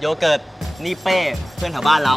โยเกิร์ต นี่เป้ เพื่อนแถวบ้านเรา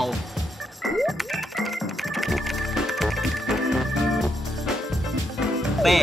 เป้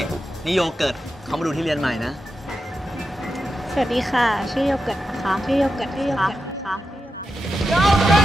นี่โยเกิร์ตเขามาดูที่เรียนใหม่นะ สวัสดีค่ะ ชื่อโยเกิร์ตนะคะ ชื่อโยเกิร์ตชื่อโยเกิร์ตนะคะเ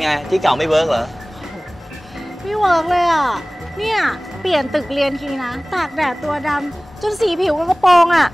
ป็นไง ที่เก่าไม่เวิร์กเหรอ ไม่เวิร์กเลยอะ เนี่ย เปลี่ยนตึกเรียนทีนะ ตากแดดตัวดำจนสีผิวกระโปรงอะ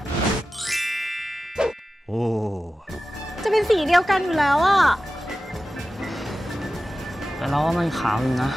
โอ้ จะเป็นสีเดียวกันอยู่แล้วอะ แต่เราว่ามันขาวอยู่นะ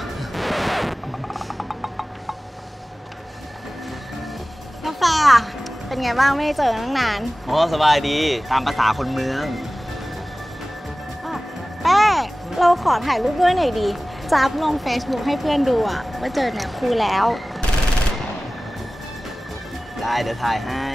กาแฟอะเป็นไงบ้างไม่ได้เจอกันตั้งนาน อ๋อ สบายดี ตามภาษาคนเมืองอะแป้ เราขอถ่ายรูปด้วยหน่อยดีจะอัพลง Facebook ให้เพื่อนดูอะว่าเจอเนี่ยคู่แล้ว ได้เดี๋ยวถ่ายให้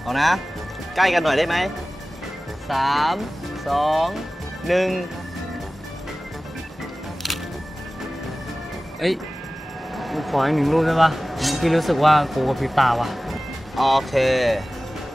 เอานะ ใกล้กันหน่อยได้ไหมสามสองหนึ่งเอ้ยกูขออีกหนึ่งรูปได้ปะพี่รู้สึกว่ากูกับพริบตาว่ะ โอเค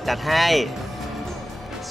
จัดให้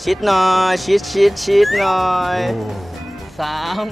ชิดหน่อย ชิดชิดชิดหน่อยสาม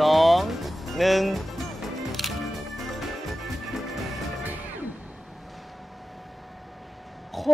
สองหนึ่งโห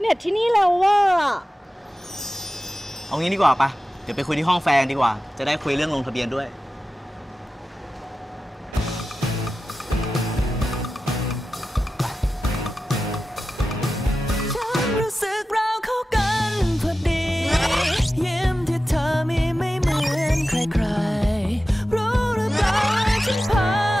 เน็ตที่นี่เร็วเวอร์อะเอางี้ดีกว่าปะเดี๋ยวไปคุยที่ห้องแฟนดีกว่า จะได้คุยเรื่องลงทะเบียนด้วย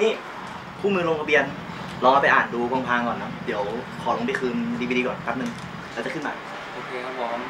นี่คู่มือลงทะเบียน ลองเอาไปอ่านดูพางๆก่อนนะ เดี๋ยวขอลงไปคืนดีวีดีก่อนแป๊บนึงแล้วจะขึ้นมาโอเคครับผม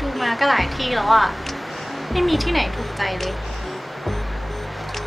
ดูมาก็หลายที่แล้วอะ ไม่มีที่ไหนถูกใจเลย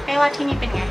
ไม่ว่าที่นี่เป็นไง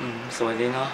อืมสวยดีเนาะ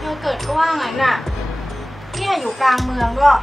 โยเกิร์ตก็ว่างั้นน่ะเนี่ยอยู่กลางเมืองด้วย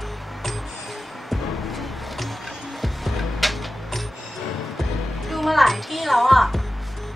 ดูมาหลายที่แล้วอะ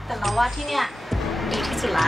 แต่เราว่าที่เนี่ย ดีที่สุดละ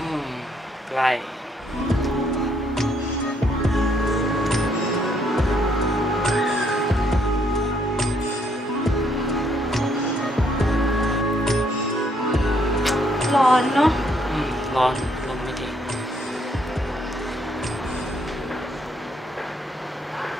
อืมใกล้ร้อนเนาะอืมร้อนลมไม่ดี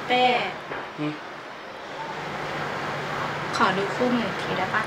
เป้อืมขอดูคู่มืออีกทีได้ปะ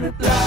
reply.